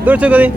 ഇത് നീ.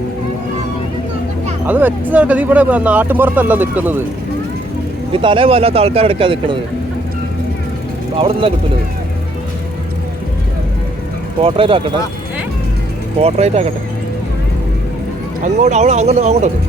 അത് വെച്ച് നടക്കത് ഇവിടെ നാട്ടുമ്പുറത്തല്ല നിൽക്കുന്നത്. ഈ തലേ പോലാത്ത ആൾക്കാരെടുക്കാൻ നിൽക്കുന്നത് അവിടെ നിന്നാ കിട്ടുന്നത് പോർട്രേറ്റ് ആക്കട്ടെ. പോർട്രേറ്റ് ആക്കട്ടെ. അങ്ങോട്ട് അവിടെ അങ്ങോട്ട് അങ്ങോട്ട് വെക്ക്.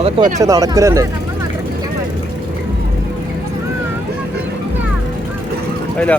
അതൊക്കെ വെച്ച് നടക്കലല്ലേ അതില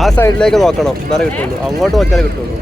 ആ സൈഡിലേക്ക് നോക്കണം. എന്നാലേ കിട്ടുള്ളൂ. അങ്ങോട്ട് നോക്കിയാലേ കിട്ടുള്ളൂ.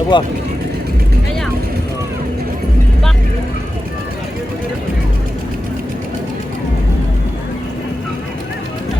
അപ്പൊ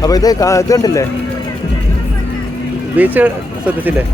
അപ്പൊ ഇത് ഇത് കണ്ടില്ലേ? ബീച്ച് ശ്രദ്ധിച്ചില്ലേ?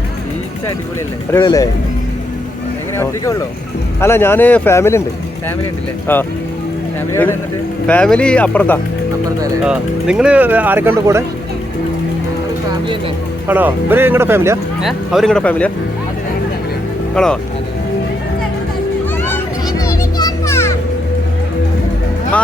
അടിപൊളിയല്ലേ? അല്ല ഞാൻ ഫാമിലി ഉണ്ട്. ആ. ഫാമിലി അപ്പുറത്താ. നിങ്ങൾ ആ. നിങ്ങൾ ആരൊക്കെ കൂടെ? ആണോ? ഇവർ നിങ്ങളുടെ ഫാമിലിയാ അവർ അവർ നിങ്ങളുടെ ഫാമിലിയാ ആണോ? ആ.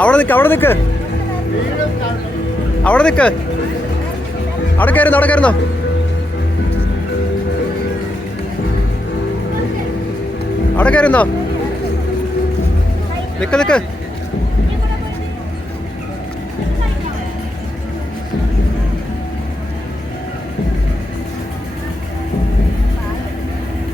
അവിടെ നിൽക്ക് അവിടെ നിൽക്ക് അവിടെ നിൽക്ക് അവിടെ കയറുന്നു അവിടെ കയറുന്നോ? അവിടെ കയറുന്നോ? നിൽക്ക് നിൽക്ക്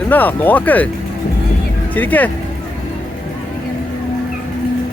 നിന്നോ? നോക്ക്. ചിരിക്കേ.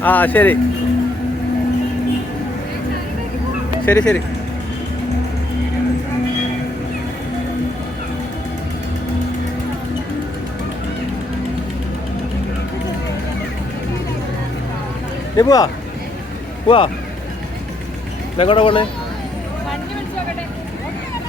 ആ ശരി. ശരി ശരി. നീ പോവാ. പോവാ. എങ്ങോട്ടാ പോണേ?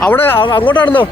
അവിടെ അങ്ങോട്ടാണോ അങ്ങോട്ടാണെന്നോ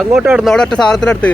അങ്ങോട്ടാണെന്നോ അവിടെ ഒറ്റ സാധനത്തിനടുത്ത്